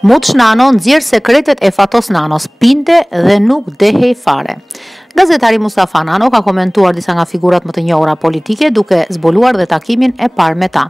Muç Nano nxjerr sekretet e Fatos Nanos, pinte dhe nuk dehej fare. Gazetari Mustafa Nano ka komentuar disa nga figurat më të njohura politike duke zbuluar dhe takimin e parë me ta.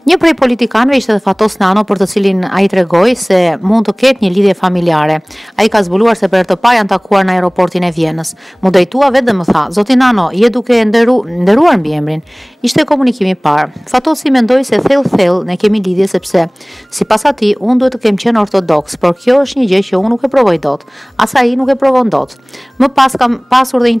Një prej politikanëve ishte dhe Fatos Nano, për të cilin ai tregoi se mund të ketë një lidhje familjare. Ai ka zbuluar se për herë të parë janë takuar në aeroportin e Vjenës. M'u drejtua vetë dhe më tha, "Zoti Nano, je duke e nderu, nderuar mbiemrin." Ishte komunikimi i parë. Fatosi mendoi se thellë thellë ne kemi lidhje sepse, sipas atij, unë duhet të kem qenë ortodoks, por kjo është një gjë që unë nuk e provoj dot, as ai nuk e provon dot. Më pas kam pasur dhe një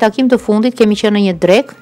takim të fundit, kemi qenë në një drekë,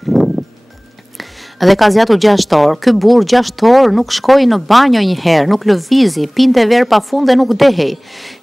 Dhe ka zgjatur gjashtë orë. Ky burrë gjashtë orë nuk shkoi në banjo një herë, nuk lëvizi, pinte verë pa fund dhe nuk dehej.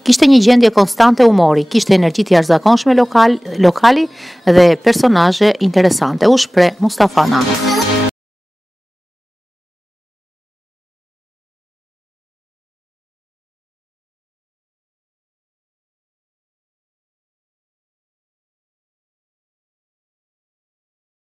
Kishte një gjendje konstante humori, kishte energji të jashtëzakonshme lokal, lokali dhe personazhe interesante, u shpreh Mustafa Nano.